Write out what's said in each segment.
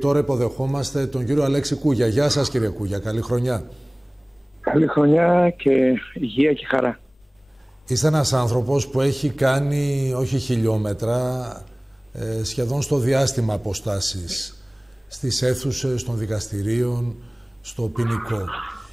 Τώρα υποδεχόμαστε τον κύριο Αλέξη Κούγια. Γεια σας κύριε Κούγια, καλή χρονιά. Καλή χρονιά και υγεία και χαρά. Είστε ένας άνθρωπος που έχει κάνει όχι χιλιόμετρα, ε, σχεδόν στο διάστημα αποστάσεις στις αίθουσες των δικαστηρίων, στο ποινικό.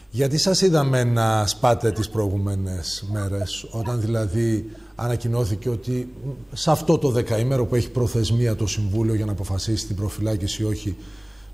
Γιατί σας είδαμε να σπάτε τις προηγούμενες μέρες, όταν δηλαδή ανακοινώθηκε ότι σε αυτό το δεκαήμερο που έχει προθεσμία το Συμβούλιο για να αποφασίσει την προφυλάκηση ή όχι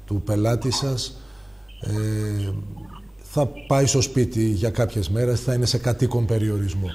του πελάτη σας, ε, θα πάει στο σπίτι για κάποιες μέρες, θα είναι σε κατοίκον περιορισμό.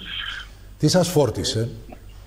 Τι σας φόρτισε;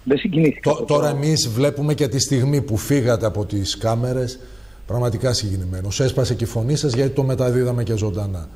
Δεν συγκινήθηκα. τώρα εμείς βλέπουμε και τη στιγμή που φύγατε από τις κάμερες, πραγματικά συγκινημένος. Έσπασε και η φωνή σας γιατί το μεταδίδαμε και ζωντανά.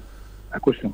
Ακούστε.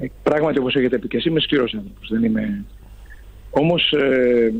Ε, πράγματι όπως έχετε πει και εσύ είμαι σκληρός άνθρωπος. Δεν είμαι... Όμως ε,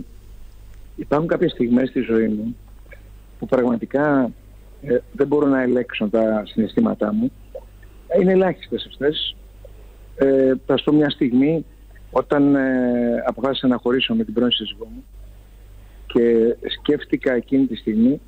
υπάρχουν κάποιες στιγμές στη ζωή μου που πραγματικά ε, δεν μπορώ να ελέγξω τα συναισθήματά μου. Είναι ελάχιστες αυτές. Ε, θα στο μια στιγμή όταν ε, αποφάσισα να χωρίσω με την πρώην σύζυγό μου και σκέφτηκα εκείνη τη στιγμή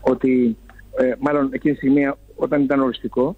ότι, ε, μάλλον εκείνη τη στιγμή όταν ήταν οριστικό,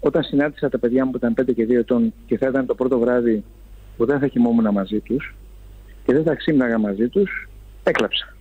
όταν συνάντησα τα παιδιά μου που ήταν 5 και 2 ετών και θα ήταν το πρώτο βράδυ που δεν θα κοιμόμουν μαζί τους και δεν θα ξύμναγα μαζί τους, έκλαψα.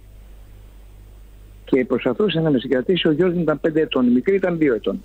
Και προσπαθούσε να με συγκρατήσει, ο γιος μου ήταν 5 ετών, η μικρή ήταν 2 ετών.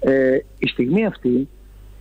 Ε, η στιγμή αυτή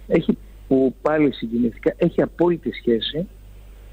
έχει που πάλι συγκινήθηκα, έχει απόλυτη σχέση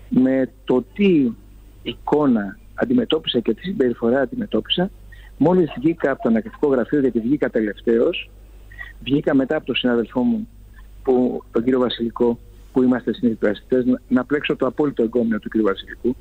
με το τι εικόνα αντιμετώπισα και τι συμπεριφορά αντιμετώπισα μόλις βγήκα από το ανακριτικό γραφείο γιατί βγήκα τελευταίος βγήκα μετά από τον συναδελφό μου που, τον κύριο Βασιλικό που είμαστε συνειδητοποιητές να πλέξω το απόλυτο εγκόμιο του κύριου Βασιλικού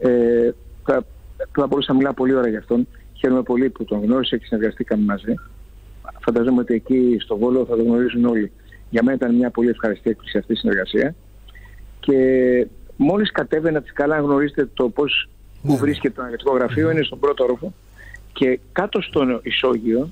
ε, θα, θα μπορούσα να μιλάω πολύ ώρα για αυτόν χαίρομαι πολύ που τον γνώρισα και συνεργαστήκαμε μαζί φανταζόμαι ότι εκεί στο Βόλο θα τον γνωρίζουν όλοι για μένα ήταν μια πολύ ευχαριστή έκπληξη αυτή η συνεργασία. Και μόλις κατέβαινα τη καλά, γνωρίζετε το πώς που ναι. βρίσκεται το αναλυτικό γραφείο, είναι στον πρώτο όροφο. Και κάτω στο ισόγειο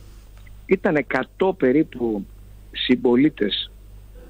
ήταν 100 περίπου συμπολίτες,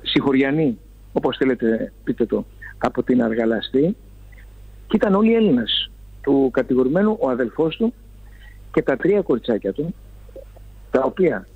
συγχωριανοί, όπως θέλετε πείτε το, από την Αργαλαστή. Και ήταν όλοι Έλληνες. Του κατηγορημένου, ο αδελφός του και τα τρία κοριτσάκια του, τα οποία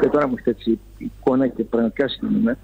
και τώρα μου έχετε έτσι εικόνα και πραγματικά συγκινούμε.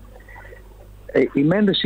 Ε, οι μέντες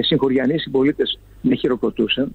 συγχωριανοί συμπολίτες με χειροκροτούσαν.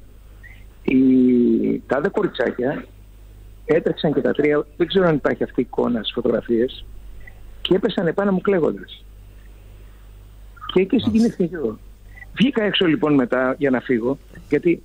Οι, τα δε κοριτσάκια έτρεξαν και τα τρία, δεν ξέρω αν υπάρχει αυτή η εικόνα στις φωτογραφίες, και έπεσαν επάνω μου κλαίγοντας. Και εκεί συγκινήθηκα και εγώ. Βγήκα έξω λοιπόν μετά για να φύγω, γιατί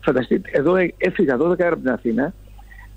φανταστείτε, εδώ έφυγα 12 ώρα από την Αθήνα,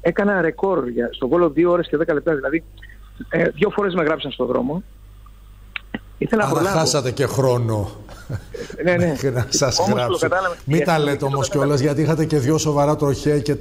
έκανα ρεκόρ για, στο Βόλο 2 ώρες και 10 λεπτά, δηλαδή ε, δύο φορές με γράψαν στον δρόμο. Ήθελα να χάσατε και χρόνο. ναι, ναι. να σας γράψω. Μην τα λέτε όμως κιόλας γιατί είχατε και δυο σοβαρά τροχαία και...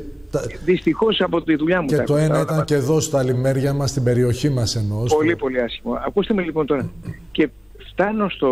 Δυστυχώς από τη δουλειά μου. Και το ένα ήταν και εδώ στα λιμέρια μας, στην περιοχή μας εννοώ. Πολύ πολύ άσχημο. Ακούστε με λοιπόν τώρα. και φτάνω στο,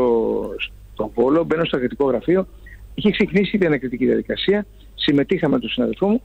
στο Βόλο, μπαίνω στο αγριτικό γραφείο. Είχε ξεκινήσει η ανακριτική διαδικασία. Συμμετείχα με τον συναδελφό μου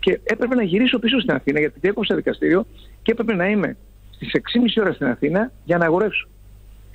και έπρεπε να γυρίσω πίσω στην Αθήνα γιατί διέκοψα δικαστήριο και έπρεπε να είμαι στις 6.30 ώρα στην Αθήνα για να αγορεύσω.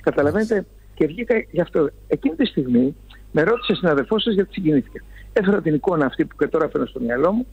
Καταλαβαίνετε, και βγήκα γι' αυτό. Εκείνη τη στιγμή με ρώτησε συναδελφός σας γιατί συγκινήθηκα. Έφερα την εικόνα αυτή που και τώρα φέρνω στο μυαλό μου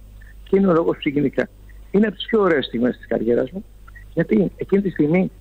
και είναι ο λόγος που συγκινήθηκα. Είναι από τις πιο ωραίες στιγμές της καριέρας μου, γιατί εκείνη τη στιγμή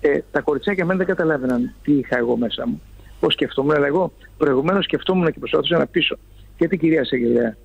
ε, τα κοριτσάκια μένα δεν καταλάβαιναν τι είχα εγώ μέσα μου. Πώς σκεφτόμουν, αλλά εγώ προηγουμένως σκεφτόμουν και προσπαθούσα να πείσω και την κυρία Σαγγελέα,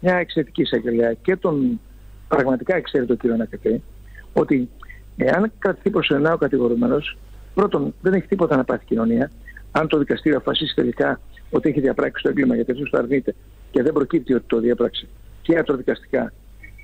μια εξαιρετική Σαγγελέα και τον πραγματικά εξαίρετο κύριο Νακατέ, ότι Εάν κρατηθεί προσωρινά ο κατηγορούμενος, πρώτον δεν έχει τίποτα να πάθει η κοινωνία. Αν το δικαστήριο αποφασίσει τελικά ότι έχει διαπράξει το έγκλημα γιατί αυτό το αρνείται και δεν προκύπτει ότι το διέπραξε και ιατροδικαστικά,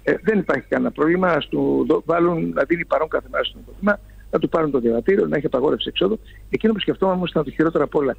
ε, δεν υπάρχει κανένα πρόβλημα. Α του βάλουν να δίνει παρόν κάθε μέρα στο νοικοκυριά, να του πάρουν το διαβατήριο, να έχει απαγόρευση εξόδου. Εκείνο που σκεφτόμαστε όμως ήταν το χειρότερο απ' όλα.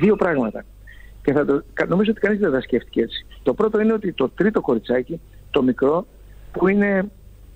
Δύο πράγματα. Και θα το, νομίζω ότι κανείς δεν τα σκέφτηκε έτσι. Το πρώτο είναι ότι το τρίτο κοριτσάκι, το μικρό, που είναι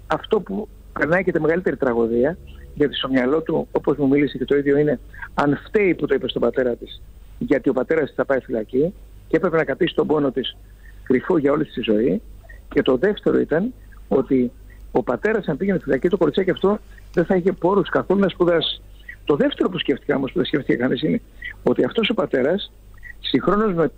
αυτό που περνάει και τη μεγαλύτερη τραγωδία, γιατί στο μυαλό του, όπως μου μίλησε και το ίδιο, είναι αν φταίει που το είπε στον πατέρα της, γιατί ο πατέρας της θα πάει φυλακή και έπρεπε να κρατήσει τον πόνο της κρυφό για όλη τη ζωή. Και το δεύτερο ήταν ότι ο πατέρας, αν πήγαινε φυλακή, το κοριτσάκι αυτό δεν θα είχε πόρους καθόλου να σπουδάσει. Το δεύτερο που σκέφτηκα όμως, που δεν σκέφτηκε κανείς, είναι ότι αυτός ο πατέρας, συγχρόνως με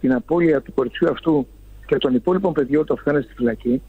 την απώλεια του κοριτσιού αυτού και των υπόλοιπων παιδιών του αφθάνε στη φυλακή,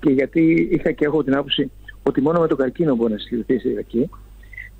και γιατί είχα και έχω την άποψη ότι μόνο με το καρκίνο μπορεί να συλληφθεί εκεί,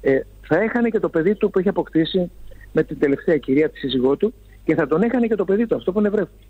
ε, θα έχανε και το παιδί του που έχει αποκτήσει με την τελευταία κυρία της σύζυγό του και θα τον έχανε και το παιδί του, αυτό που νευρεύτηκε.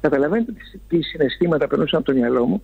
Καταλαβαίνετε τι συναισθήματα περνούσαν από το μυαλό μου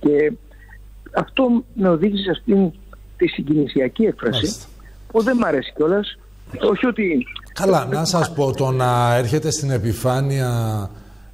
και αυτό με οδήγησε σε αυτήν τη συγκινησιακή έκφραση που δεν μ' αρέσει κιόλας. Όχι ότι. Καλά, να σας πω το να έρχεται στην επιφάνεια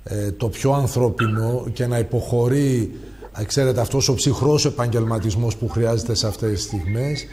ε, το πιο ανθρώπινο και να υποχωρεί, ξέρετε, αυτός ο ψυχρός επαγγελματισμός που χρειάζεται σε αυτές τις στιγμές,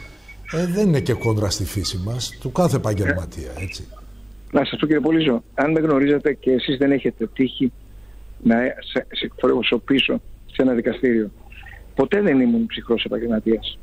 ε, δεν είναι και κόντρα στη φύση μας, του κάθε επαγγελματία, έτσι. Να σας πω κύριε Πολύζο, αν με γνωρίζετε και εσείς δεν έχετε τύχη να σε, σε πίσω σε ένα δικαστήριο, ποτέ δεν ήμουν ψυχρός επαγγελματίας.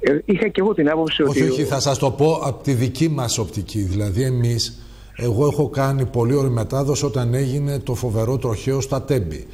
Ε, είχα και εγώ την άποψη όχι, ότι... Όχι, θα σας το πω από τη δική μας οπτική. Δηλαδή εμείς, εγώ έχω κάνει πολύ ωραία μετάδοση όταν έγινε το φοβερό τροχαίο στα Τέμπη.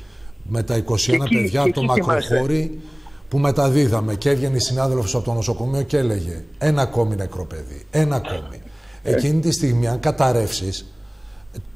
Με τα 21 παιδιά από το μακροχώρι που μεταδίδαμε και έβγαινε η συνάδελφος από το νοσοκομείο και έλεγε ένα ακόμη νεκρό παιδί, ένα ακόμη. Ε. Εκείνη τη στιγμή αν καταρρεύσεις,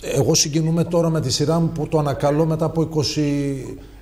εγώ συγκινούμε τώρα με τη σειρά μου που το ανακαλώ μετά από 20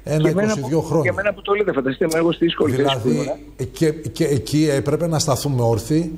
ένα-22 χρόνια. Για μένα που το λέτε, φανταστείτε εγώ στη δύσκολη Δηλαδή, και, και εκεί έπρεπε να σταθούμε όρθιοι,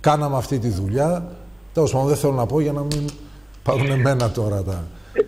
κάναμε αυτή τη δουλειά. Τέλος πάντων, δεν θέλω να πω για να μην πάρουν εμένα τώρα τα. Ε,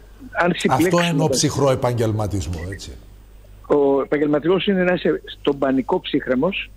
Αυτό είναι ο ψυχρό επαγγελματισμός, έτσι. Ο επαγγελματισμός είναι να είσαι στον πανικό ψύχρεμος,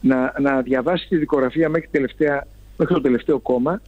να, να διαβάσεις τη δικογραφία μέχρι, τελευταία, μέχρι το τελευταίο κόμμα,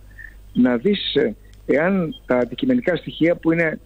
να δεις ε, εάν τα αντικειμενικά στοιχεία που είναι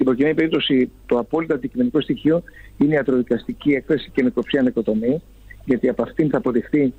στην προκειμένη περίπτωση το απόλυτα αντικειμενικό στοιχείο είναι η ατροδικαστική έκθεση και νεκροψία νεκροτομή, γιατί από αυτήν θα αποδειχθεί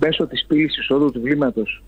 μέσω της πύλης εισόδου του βλήματος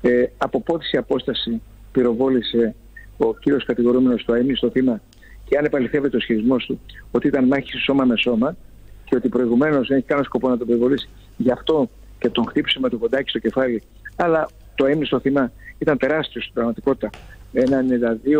ε, από πόθηση απόσταση πυροβόλησε ο κύριος κατηγορούμενος στο ΑΕΜΗ στο θύμα και αν επαληθεύεται ο ισχυρισμό του ότι ήταν μάχη σώμα με σώμα και ότι προηγουμένως δεν έχει κανένα σκοπό να τον πυροβολήσει, γι' αυτό και τον χτύπησε με το κοντάκι στο κεφάλι. Αλλά το ΑΕΜΗ στο θύμα ήταν τεράστιο στην πραγματικότητα. Ένα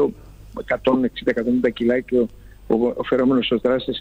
92 160-170 κιλά και ο, ο, ο φερόμενος στο δράστη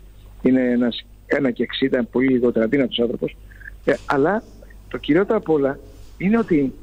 είναι ένας 1 και 60, πολύ λιγότερα αδύνατος άνθρωπος. Ε, αλλά το κυριότερο απ' όλα είναι ότι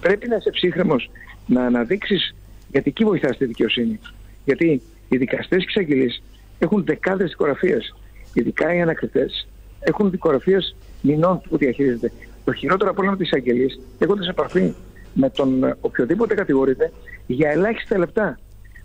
πρέπει να είσαι ψύχρεμος να αναδείξεις γιατί εκεί βοηθάς τη δικαιοσύνη. Γιατί οι δικαστές και εισαγγελεί έχουν δεκάδες δικογραφίες. Ειδικά οι ανακριτές έχουν δικογραφίες μηνών που διαχειρίζονται. Το χειρότερο απ' όλα με τι εισαγγελίε έχονται σε επαφή με τον οποιοδήποτε κατηγορείται για ελάχιστα λεπτά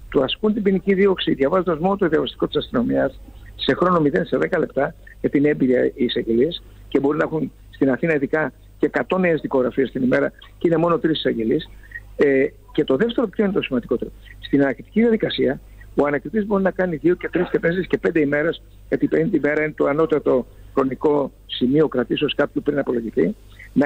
του ασκούν την ποινική δίωξη διαβάζοντας μόνο το διαβαστικό της αστυνομίας σε χρόνο 0 σε 10 λεπτά για την έμπειρια οι εισαγγελίες και μπορεί να έχουν στην Αθήνα ειδικά και 100 νέες δικογραφίες την ημέρα και είναι μόνο τρεις εισαγγελίες. Ε, και το δεύτερο, ποιο είναι το σημαντικότερο. Στην ανακριτική διαδικασία, ο ανακριτής μπορεί να κάνει δύο και τρεις και τέσσερις και πέντε ημέρες, γιατί η πέμπτη ημέρα είναι το ανώτατο χρονικό σημείο κρατήσεως κάποιου πριν απολογηθεί, να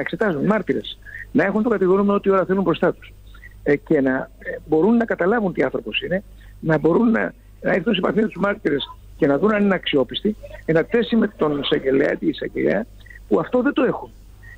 εξετάζουν μάρτυρες, να έχουν το κατηγορούμενο ό,τι ώρα θέλουν μπροστά τους ε, και να ε, μπορούν να καταλάβουν τι άνθρωπος είναι, να μπορούν να, να έρθουν σε επαφή με τους μάρτυρες και να δουν αν είναι αξιόπιστοι, ένα τέσσι με τον εισαγγελέα, τη εισαγγελέα, που αυτό δεν το έχουν.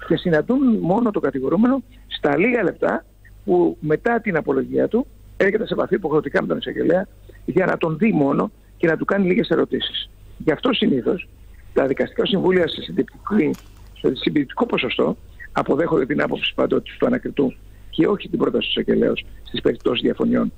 Και συναντούν μόνο το κατηγορούμενο στα λίγα λεπτά που μετά την απολογία του έρχεται σε επαφή υποχρεωτικά με τον εισαγγελέα για να τον δει μόνο και να του κάνει λίγες ερωτήσεις. Γι' αυτό συνήθως τα δικαστικά συμβούλια σε συντηρητικό ποσοστό αποδέχονται την άποψη πάντοτε του ανακριτού και όχι την πρόταση του εισαγγελέω στις περιπτώσεις διαφωνιών.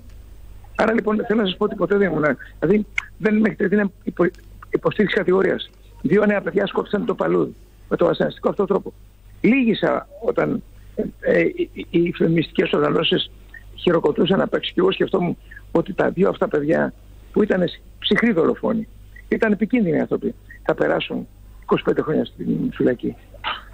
Άρα λοιπόν θέλω να σας πω ότι ποτέ δεν ήμουν. Δηλαδή δεν μέχρι την υπο, υποστήριξη κατηγορίας. Δύο νέα παιδιά σκότωσαν το παλούδι με το βασανιστικό αυτό τρόπο. Λίγησα όταν ε, ε, οι, οι φεμινιστικές οργανώσεις χειροκροτούσαν απ' έξω και εγώ σκεφτόμουν ότι τα δύο αυτά παιδιά που ήταν ψυχροί δολοφόνοι, ήταν επικίνδυνοι άνθρωποι, θα περάσουν 25 χρόνια στην φυλακή.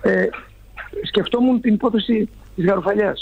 Ε, σκεφτόμουν την υπόθεση της Γαροφαλιά.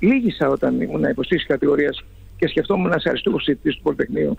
Λύγησα όταν ήμουν υποστήριξη κατηγορία και σκεφτόμουν να σε αριστούχο του Πολυτεχνείου.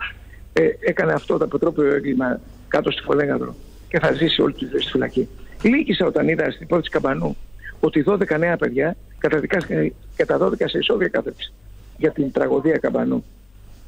Ε, έκανε αυτό το αποτρόπιο έγκλημα κάτω στη Φολέγαδρο και θα ζήσει όλη τη ζωή στη φυλακή. Λύγησα όταν είδα στην υπόθεση Καμπανού ότι 12 νέα παιδιά καταδικάστηκαν και τα 12 σε ισόβια κάθεξη για την τραγωδία Καμπανού.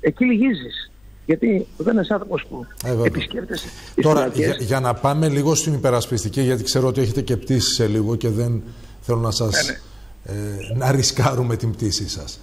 Εκεί λυγίζεις. Γιατί δεν είναι άνθρωπος που ε, επισκέπτεσαι. Τώρα, για, για, να πάμε λίγο στην υπερασπιστική, γιατί ξέρω ότι έχετε και πτήσεις σε λίγο και δεν θέλω να σας. Ναι, ναι ε, να ρισκάρουμε την πτήση σας.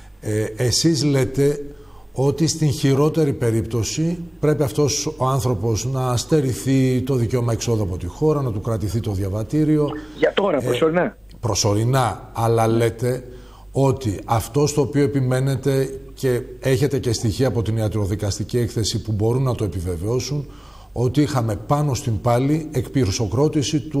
Ε, εσείς λέτε ότι στην χειρότερη περίπτωση πρέπει αυτός ο άνθρωπος να στερηθεί το δικαίωμα εξόδου από τη χώρα, να του κρατηθεί το διαβατήριο. Για τώρα, ε, προσωρινά. προσωρινά, αλλά λέτε ότι αυτό στο οποίο επιμένετε και έχετε και στοιχεία από την ιατροδικαστική έκθεση που μπορούν να το επιβεβαιώσουν, ότι είχαμε πάνω στην πάλη εκπυρσοκρότηση του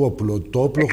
όπλου. Το όπλο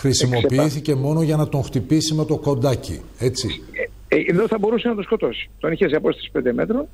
χρησιμοποιήθηκε μόνο για να τον χτυπήσει με το κοντάκι. Έτσι. Ε, ε, εδώ θα μπορούσε να τον σκοτώσει. Τον είχε σε απόσταση 5 μέτρων.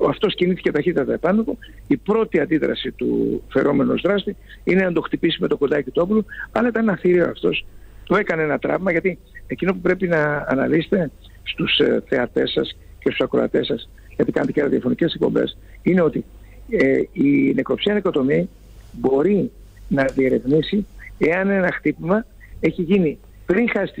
Αυτός κινήθηκε ταχύτατα επάνω του. Η πρώτη αντίδραση του φερόμενου δράστη είναι να το χτυπήσει με το κοντάκι του όπλου. Αλλά ήταν αθήριο αυτός. Του έκανε ένα τραύμα γιατί εκείνο που πρέπει να αναλύσετε στους ε, θεατές σας και στους ακροατές σας, γιατί κάνετε και ραδιοφωνικές εκπομπές, είναι ότι ε, η νεκροψία νεκροτομή μπορεί να διερευνήσει εάν ένα χτύπημα έχει γίνει πριν χάσει τη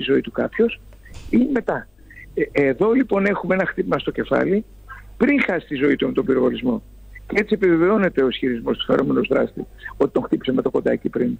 ζωή του κάποιος ή μετά. Ε, εδώ λοιπόν έχουμε ένα χτύπημα στο κεφάλι πριν χάσει τη ζωή του με τον πυροβολισμό. Και έτσι επιβεβαιώνεται ο ισχυρισμός του φερόμενου δράστη ότι τον χτύπησε με το κοντάκι πριν.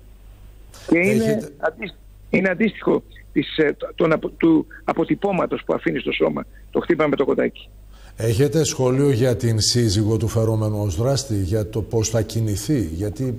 Και είναι, αντίστοιχο, είναι αντίστοιχο της, ε, τον, του αποτυπώματος που αφήνει στο σώμα το χτύπημα με το κοντάκι. Έχετε σχόλιο για την σύζυγο του φερόμενου ως δράστη, για το πώς θα κινηθεί, γιατί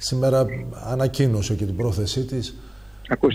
σήμερα ανακοίνωσε και την πρόθεσή της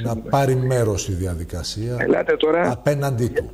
να πάρει μέρος στη διαδικασία Ελάτε τώρα, απέναντί του.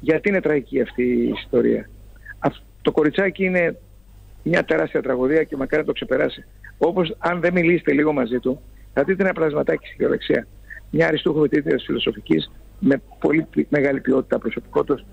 Γιατί είναι τραγική αυτή η ιστορία; Το κοριτσάκι είναι μια τεράστια τραγωδία και μακάρι να το ξεπεράσει. Όπως αν δεν μιλήσετε λίγο μαζί του, θα δείτε ένα πλασματάκι στη διαλεξία. Μια αριστούχο φιλοσοφικής με πολύ μεγάλη ποιότητα προσωπικότητας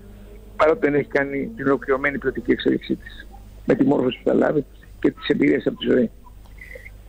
παρότι δεν έχει κάνει την ολοκληρωμένη ποιοτική εξέλιξή της με τη μόρφωση που θα λάβει και τις εμπειρίες από τη ζωή.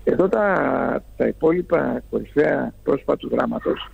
Εδώ τα, τα υπόλοιπα κορυφαία πρόσωπα του δράματος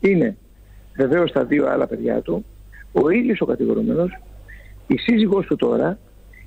είναι βεβαίως τα δύο άλλα παιδιά του, ο ίδιος ο κατηγορούμενος, η σύζυγός του τώρα,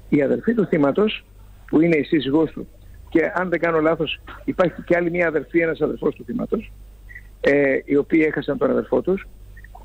η αδερφή του θύματος, που είναι η σύζυγός του. Και αν δεν κάνω λάθος, υπάρχει και άλλη μια αδερφή, ένας αδερφός του θύματος, ε, οι οποίοι έχασαν τον αδερφό τους,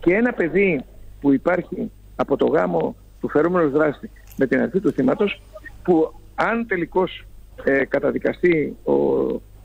και ένα παιδί που υπάρχει από το γάμο του φερόμενου δράστη με την αρχή του θύματος που αν τελικώς ε, καταδικαστεί ο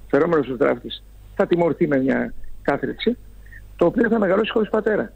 φερόμενος δράστης θα τιμωρηθεί με μια κάθριξη το οποίο θα μεγαλώσει χωρίς πατέρα.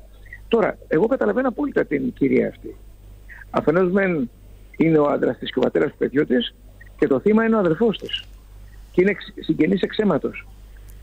Τώρα, εγώ καταλαβαίνω απόλυτα την κυρία αυτή. Αφενός μεν είναι ο άντρας της και ο πατέρας του παιδιού της και το θύμα είναι ο αδερφός της. Και είναι συγγενής εξαίματος.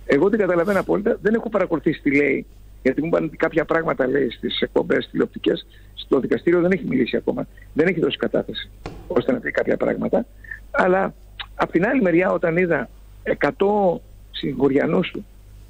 Εγώ την καταλαβαίνω απόλυτα. Δεν έχω παρακολουθήσει τι λέει γιατί μου είπαν κάποια πράγματα λέει στις εκπομπές τηλεοπτικές. Στο δικαστήριο δεν έχει μιλήσει ακόμα. Δεν έχει δώσει κατάθεση ώστε να πει κάποια πράγματα. Αλλά από την άλλη μεριά, όταν είδα 100 συγχωριανού του,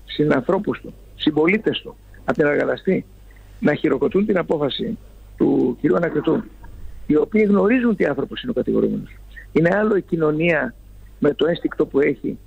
συνανθρώπους του, συμπολίτες του από την εργαλαστή να χειροκροτούν την απόφαση του κ. Ανακριτού, οι οποίοι γνωρίζουν τι άνθρωπος είναι ο κατηγορούμενος. Είναι άλλο η κοινωνία με το ένστικτο που έχει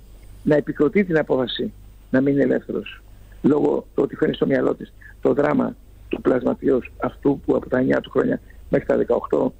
να επικροτεί την απόφαση να μείνει ελεύθερος λόγω του ότι φέρνει στο μυαλό της το δράμα του πλασματιός αυτού που από τα 9 του χρόνια μέχρι τα 18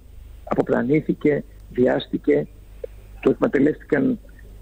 αποπλανήθηκε, βιάστηκε, το εκμεταλλεύτηκαν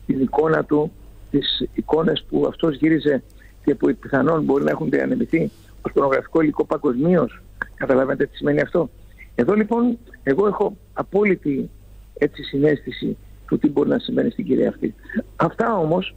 την εικόνα του, τις εικόνες που αυτός γύριζε και που πιθανόν μπορεί να έχουν διανεμηθεί ως πορνογραφικό υλικό παγκοσμίως. Καταλαβαίνετε τι σημαίνει αυτό. Εδώ λοιπόν εγώ έχω απόλυτη έτσι συνέστηση του τι μπορεί να σημαίνει στην κυρία αυτή. Αυτά όμως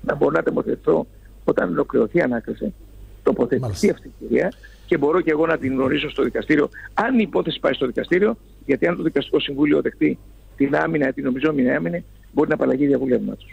να μπορώ να τεμοθετηθώ όταν ολοκληρωθεί η ανάκριση, τοποθετηθεί αυτή η κυρία και μπορώ και εγώ να την γνωρίσω στο δικαστήριο, αν η υπόθεση πάει στο δικαστήριο, γιατί αν το δικαστικό συμβούλιο δεχτεί την άμυνα, την νομιζόμενη άμυνα, μπορεί να απαλλαγεί διαβουλεύματο.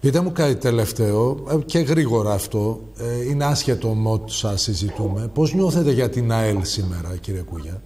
Πείτε μου κάτι τελευταίο ε, και γρήγορα αυτό. Ε, είναι άσχετο με ό,τι σας συζητούμε. Πώς νιώθετε για την ΑΕΛ σήμερα, κύριε Κούγια;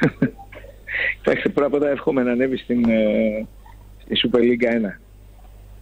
Κοιτάξτε, πρώτα απ' όλα εύχομαι να ανέβει στην, ε, στη Super League 1.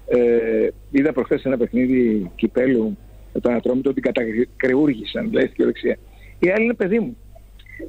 Ε, είδα προχθές ένα παιχνίδι κυπέλου με τον Ατρόμητο ότι κατακρεούργησαν, δηλαδή στη δεξιά. Η άλλη είναι παιδί μου.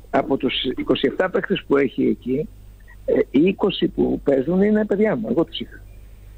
Από τους 27 παίκτες που έχει εκεί, ε, οι 20 που παίζουν είναι παιδιά μου. Εγώ τους είχα.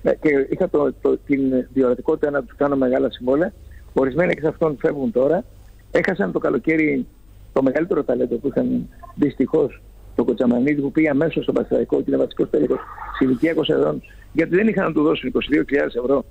Ε, και είχα το, το, την διορατικότητα να τους κάνω μεγάλα συμβόλαια. Ορισμένοι εξ αυτών φεύγουν τώρα. Έχασαν το καλοκαίρι το μεγαλύτερο ταλέντο που είχαν δυστυχώς το Κοτσαμανίδη που πήγε αμέσως στο Παστραϊκό και είναι βασικός τέλεχο σε ηλικία 20 ετών, γιατί δεν είχαν να του δώσουν 22.000 ευρώ.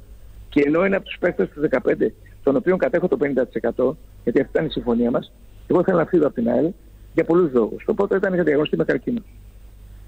Και ενώ είναι από τους παίκτε του 15, των οποίων κατέχω το 50%, γιατί αυτή ήταν η συμφωνία μας, εγώ ήθελα να φύγω από την ΑΕΛ για πολλούς λόγους. Το πρώτο ήταν για διαγνωστή με καρκίνο.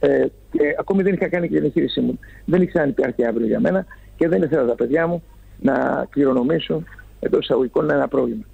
Ε, και ακόμη δεν είχα κάνει και την εγχείρησή μου. Δεν ήξερα αν υπάρχει αύριο για μένα και δεν ήθελα τα παιδιά μου να κληρονομήσουν εντός εισαγωγικών ένα πρόβλημα.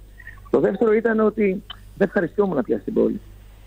Το δεύτερο ήταν ότι δεν ευχαριστιόμουν πια στην πόλη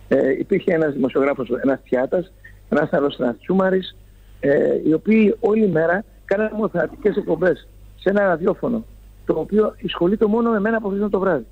ε, υπήρχε ένας δημοσιογράφος, ένας Πιάτας, ένας άλλος ένας Τσούμαρης, ε, οι οποίοι όλη μέρα κάνανε μοθεατικές εκπομπές σε ένα ραδιόφωνο, το οποίο ασχολείται μόνο με μένα από το βράδυ.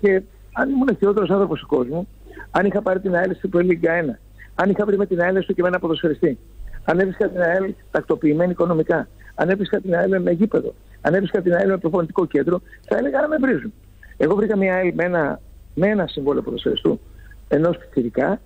Και αν ήμουν ο χειρότερος άνθρωπος του κόσμου, αν είχα πάρει την ΑΕΛ στην Προελίγκα 1, αν είχα βρει με την ΑΕΛ στο και με ένα ποδοσφαιριστή, αν έβρισκα την ΑΕΛ τακτοποιημένη οικονομικά, αν έβρισκα την ΑΕΛ με γήπεδο, αν έβρισκα την ΑΕΛ με προπονητικό κέντρο, θα έλεγα να με βρίζουν. Εγώ βρήκα μια ΑΕΛ με ένα, με ένα συμβόλαιο ποδοσφαιριστού ενός πιτσιρικά,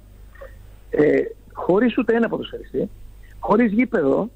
ε, χωρίς ούτε ένα ποδοσφαιριστή, χωρίς γήπεδο,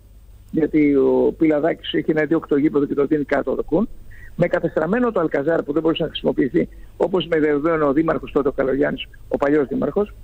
γιατί ο Πιλαδάκης έχει ένα διόκτο γήπεδο και το δίνει κάτω το κουν, με κατεστραμμένο το Αλκαζάρ που δεν μπορούσε να χρησιμοποιηθεί, όπως με δεδομένο ο Δήμαρχος τότε ο Καλογιάννης, ο παλιός Δήμαρχος,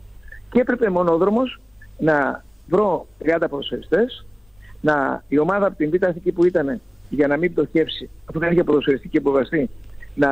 και έπρεπε μονόδρομος να βρω 30 ποδοσφαιριστές, να, η ομάδα από την Β' Αθήκη που ήταν για να μην πτωχεύσει, αφού δεν είχε ποδοσφαιριστή και υποβαστεί, να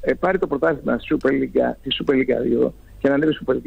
ε, πάρει το πρωτάθλημα στη Super League, στη Super League 2 και να ανέβει στη Super League 1.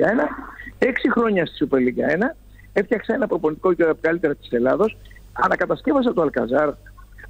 Έξι χρόνια στη Super League 1 έφτιαξα ένα προπονητικό και από καλύτερα της Ελλάδος, ανακατασκεύασα το Αλκαζάρ,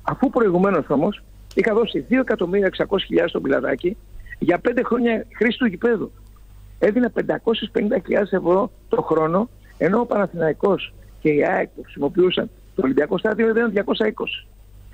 αφού προηγουμένως όμως είχα δώσει 2.600.000 στον πιλαδάκι για 5 χρόνια χρήση του γηπέδου. Έδινα 550.000 ευρώ το χρόνο ενώ ο Παναθηναϊκός και η ΑΕΚ που χρησιμοποιούσαν το Ολυμπιακό Στάδιο έδιναν 220.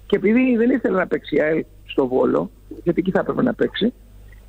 Και επειδή δεν ήθελε να παίξει η ΑΕΚ στο Βόλο, γιατί εκεί θα έπρεπε να παίξει,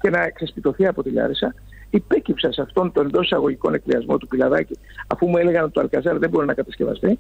και να ξεσπιτωθεί από τη Λάρισα, υπέκυψα σε αυτόν τον εντός εισαγωγικών εκβιασμό του Πιλαδάκη, αφού μου έλεγαν ότι το Αλκαζάρ δεν μπορεί να κατασκευαστεί.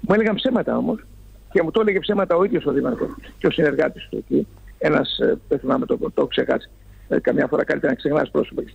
Μου έλεγαν ψέματα όμως, και μου το έλεγε ψέματα ο ίδιος ο Δήμαρχος και ο συνεργάτης του εκεί. Ένας, ε, δεν θυμάμαι το, το ξεχάσει. Ε, καμιά φορά καλύτερα να ξεχνά πρόσωπα και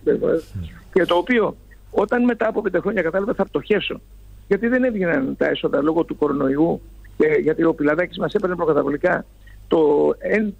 Και το οποίο όταν μετά από πέντε χρόνια κατάλαβα θα πτωχεύσω. Γιατί δεν έβγαιναν τα έσοδα λόγω του κορονοϊού και γιατί ο Πιλαδάκης μας έπαιρνε προκαταβολικά το,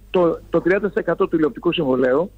το, το 30% του ηλιοπτικού συμβολέου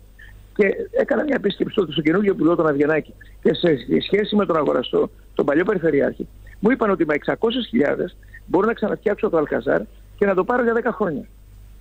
και έκανα μια επίσκεψη στο, στο καινούργιο πιλότο τον Αυγενάκη και σε σχέση με τον αγοραστό, τον παλιό Περιφερειάρχη, μου είπαν ότι με 600.000 μπορώ να ξαναφτιάξω το Αλκαζάρ και να το πάρω για 10 χρόνια.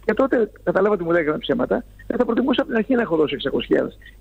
Και τότε καταλάβα ότι μου λέγανε ψέματα. Ε, θα προτιμούσα από την αρχή να έχω δώσει 600.000.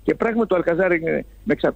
Και πράγματι το Αλκαζάρ είναι με 600.000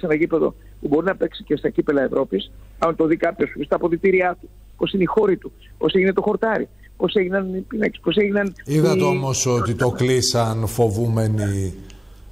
ένα γήπεδο που μπορεί να παίξει και στα κύπελα Ευρώπης. Αν το δει κάποιος στα αποδητήριά του, πώς είναι η χώρη του, πώς έγινε το χορτάρι, πώς έγιναν οι πίνακε, πώς έγιναν. Είδατε οι... όμως ότι το κλείσαν φοβούμενοι.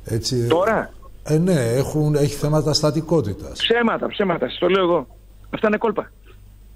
Έτσι... Τώρα; Ε, ναι, έχουν, έχει θέματα στατικότητας. Ψέματα, ψέματα, σας το λέω εγώ. Αυτά είναι κόλπα.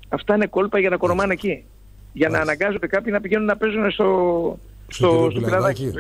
Αυτά είναι κόλπα για να κορομάνε εκεί για να αναγκάζονται κάποιοι να πηγαίνουν να παίζουν στο, στο, στο πιλαδάκι.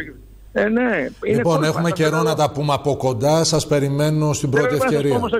Ε, ναι, είναι λοιπόν, έχουμε καιρό να τα πούμε από κοντά. Σας περιμένω στην πρώτη Θέλω ευκαιρία. Όμως το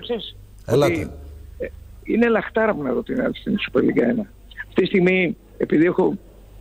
Ελάτε. Ε, είναι λαχτάρα μου να δω την άλλη στην Super League 1. Αυτή τη στιγμή, επειδή έχω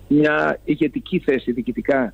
μια ηγετική θέση διοικητικά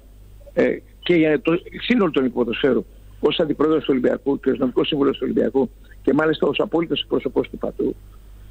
ε, και για το σύνολο των υποδοσφαίρων ως αντιπρόεδρος του Ολυμπιακού και ως νομικός σύμβουλος του Ολυμπιακού και μάλιστα ως απόλυτος εκπρόσωπος του Πατού,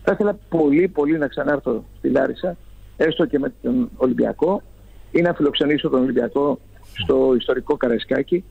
θα ήθελα πολύ πολύ να ξανάρθω στη Λάρισα έστω και με τον Ολυμπιακό, ή να φιλοξενήσω τον Ολυμπιακό στο ιστορικό Καραϊσκάκι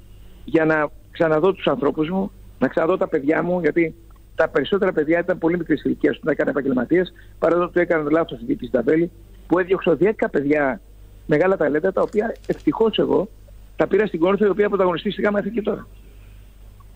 για να ξαναδώ τους ανθρώπους μου, να ξαναδώ τα παιδιά μου, γιατί τα περισσότερα παιδιά ήταν πολύ μικρής ηλικίας που έκανε επαγγελματίες, παρά το έκαναν λάθος η Δίκη Σταμπέλη, που έδιωξε 10 παιδιά μεγάλα ταλέντα, τα οποία ευτυχώς εγώ τα πήρα στην Κόρινθο, η οποία πρωταγωνιστεί στη Γάμα Εθνική τώρα.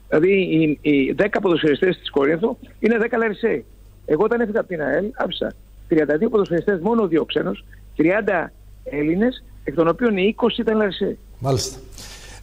Δηλαδή οι, οι 10 ποδοσφαιριστές της Κόρινθο είναι 10 Λαρισαίοι. Εγώ όταν έφυγα από την ΑΕΛ, άφησα 32 ποδοσφαιριστές, μόνο δύο ξένους, 30 Έλληνες, εκ των οποίων οι 20 ήταν Λαρισαίοι. Μάλιστα.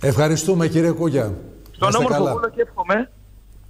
Ευχαριστούμε κύριε Κούγια. Στον όμορφο Βόλο και εύχομαι,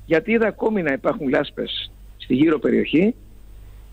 γιατί είδα ακόμη να υπάρχουν λάσπες στη γύρω περιοχή,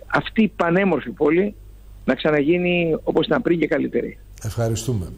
αυτή η πανέμορφη πόλη να ξαναγίνει όπως ήταν πριν και καλύτερη. Ευχαριστούμε.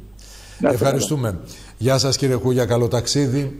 Ευχαριστούμε. Γεια σας κύριε Κούγια, καλό ταξίδι.